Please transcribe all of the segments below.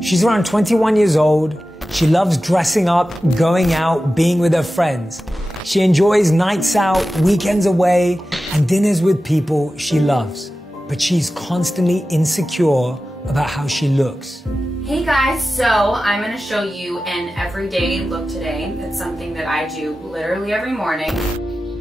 She's around 21 years old. She loves dressing up, going out, being with her friends. She enjoys nights out, weekends away, and dinners with people she loves. But she's constantly insecure about how she looks. Hey guys, so I'm gonna show you an everyday look today. It's something that I do literally every morning.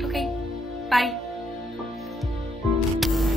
Okay, bye.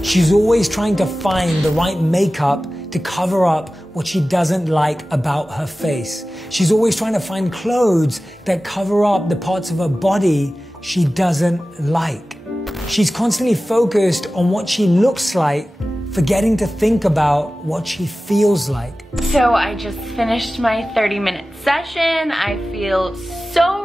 She's always trying to find the right makeup to cover up what she doesn't like about her face. She's always trying to find clothes that cover up the parts of her body she doesn't like. She's constantly focused on what she looks like, forgetting to think about what she feels like. So I just finished my 30 minute session. I feel so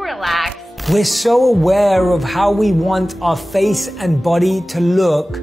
relaxed. We're so aware of how we want our face and body to look,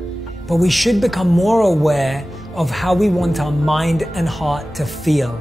but we should become more aware of how we want our mind and heart to feel.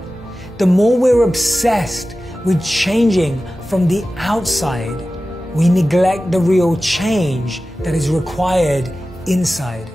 The more we're obsessed with changing from the outside, we neglect the real change that is required inside.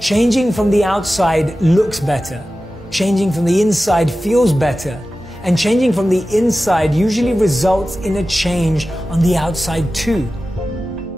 Changing from the outside looks better. Changing from the inside feels better. And changing from the inside usually results in a change on the outside too.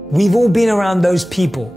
We've all been around those people.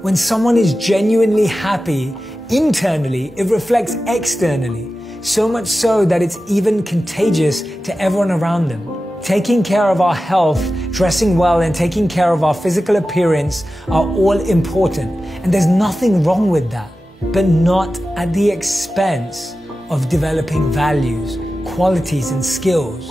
When someone is genuinely happy internally, it reflects externally, so much so that it's even contagious to everyone around them. Taking care of our health, dressing well, and taking care of our physical appearance are all important. And there's nothing wrong with that, but not at the expense of developing values, qualities, and skills.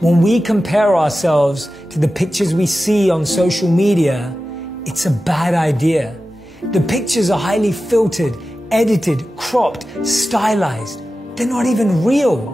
When we compare ourselves to the pictures we see on social media, it's a bad idea. The pictures are highly filtered, edited, cropped, stylized. They're not even real.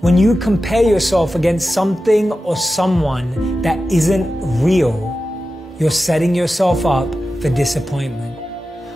When you compare yourself against something or someone that isn't real, you're setting yourself up for disappointment.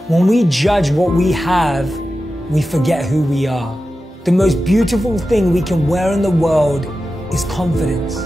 When we judge what we have, we forget who we are. The most beautiful thing we can wear in the world is confidence.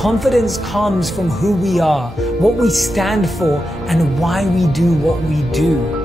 Confidence comes from who we are, what we stand for, and why we do what we do.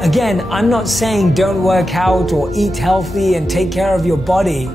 Again, I'm not saying don't work out or eat healthy and take care of your body.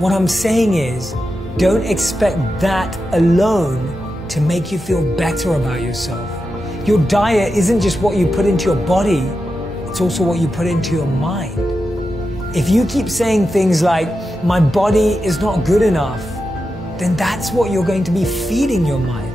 What I'm saying is, don't expect that alone to make you feel better about yourself. Your diet isn't just what you put into your body, it's also what you put into your mind. If you keep saying things like, my body is not good enough, then that's what you're going to be feeding your mind.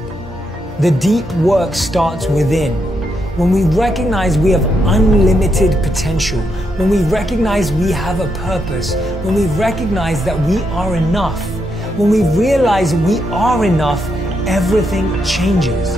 The deep work starts within. When we recognize we have unlimited potential, when we recognize we have a purpose, when we recognize that we are enough, when we realize we are enough, everything changes.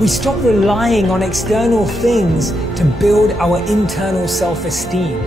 We stop relying on external things to build our internal self esteem.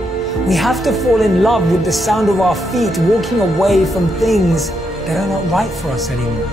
We have to fall in love with the sound of our feet walking away from things that are not right for us anymore.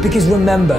Because remember,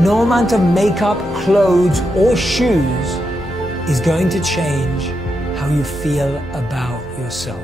no amount of makeup, clothes, or shoes is going to change how you feel about yourself.